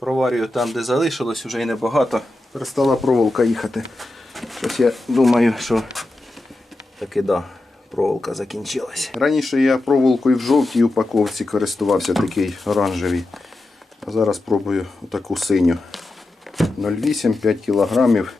Проварюю там, де залишилось, вже й небагато. Перестала проволока їхати. Щось я думаю, що таки да, проволока закінчилась. Раніше я проволокою в жовтій упаковці користувався такий оранжевий. А зараз пробую таку синю. 0,8 5 кілограмів.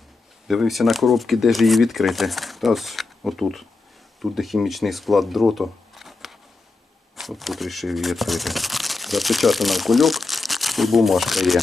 Дивився на коробки, де ж її відкрити. Та ось отут. Тут де хімічний склад дроту. От тут вирішив її відкрити. Запечатано кульок і бумажка є.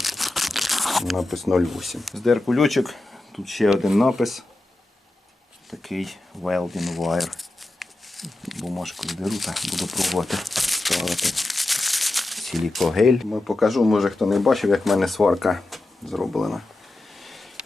Напис 08. Здер кульочок. Тут ще один напис. Такий Welding Wire. Бумажку здеру та буду пробувати ставити. Силікогель. Ми покажу, може хто не бачив, як в мене сварка зроблена.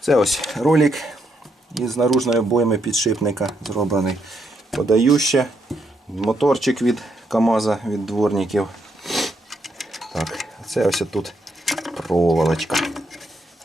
Це ось ролик із наружної обойми підшипника зроблений. Подаю ще. Моторчик від КАМАЗа від дворників. Так, це ось тут проволочка.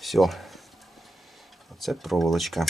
Все. Оце проволочка.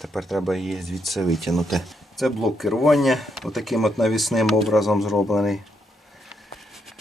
Тепер треба її звідси витягнути. Це блок керування, отаким от навісним образом зроблений.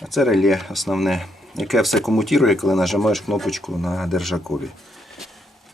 А це реле основне, яке все комутує, коли нажимаєш кнопочку на держакові.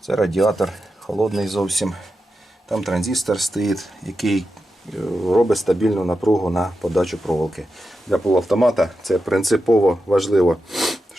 Це радіатор, холодний зовсім. Там транзистор стоїть, який е, робить стабільну напругу на подачу проволоки. Для полуавтомата це принципово важливо,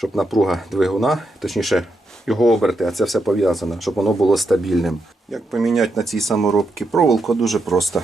щоб напруга двигуна, точніше його оберти, а це все пов'язано, щоб воно було стабільним. Як поміняти на цій саморобці проволоку, дуже просто.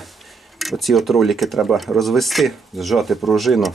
Оці от ролики треба розвести, зжати пружину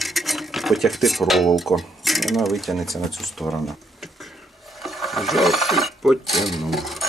і потягти проволоку. Вона витягнеться на цю сторону. Зжав і потягнув.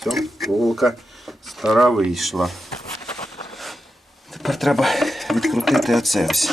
Все, проволока стара вийшла. Тепер треба відкрутити оце ось.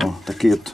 О, такий от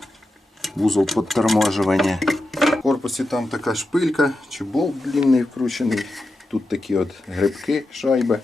вузол підторможування. В корпусі там така шпилька чи болт длинний вкручений. Тут такі от грибки, шайби.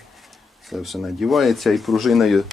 Це все надівається і пружиною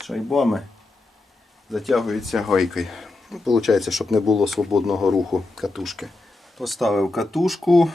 з шайбами затягується гайкою. Ну, Получається, щоб не було свободного руху катушки. Поставив катушку.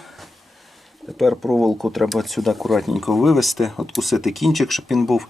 Тепер проволоку треба сюди акуратненько вивести, откусити кінчик, щоб він був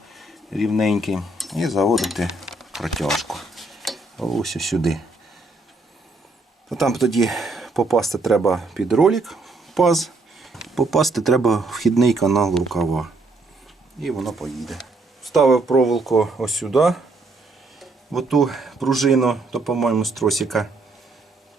рівненький. І заводити протяжку. Ось сюди. То там тоді попасти треба під ролик паз. Попасти треба вхідний канал рукава. І воно поїде. Вставив проволоку ось сюди, в оту пружину, то, по-моєму, з тросика.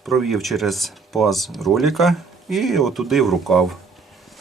Провів через паз ролика і отуди в рукав.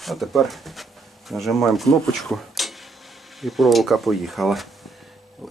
А тепер нажимаємо кнопочку і проволока поїхала.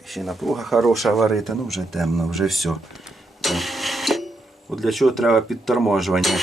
Ще напруга хороша варити, ну вже темно, вже все. От для чого треба підторможування?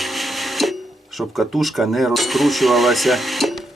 Щоб катушка не розкручувалася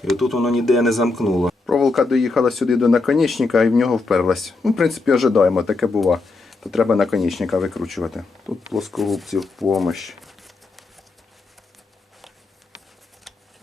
і отут воно ніде не замкнуло. Проволока доїхала сюди до наконечника і в нього вперлась. Ну, в принципі, ожидаємо, таке бува. То треба наконечника викручувати. Тут плоскогубці в помощь.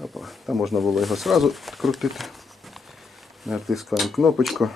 Опа, там можна було його одразу крутити. Натискаємо кнопочку.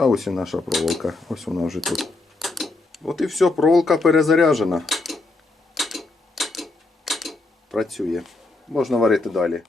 А ось і наша проволока. Ось вона вже тут. От і все, проволока перезаряжена. Працює. Можна варити далі.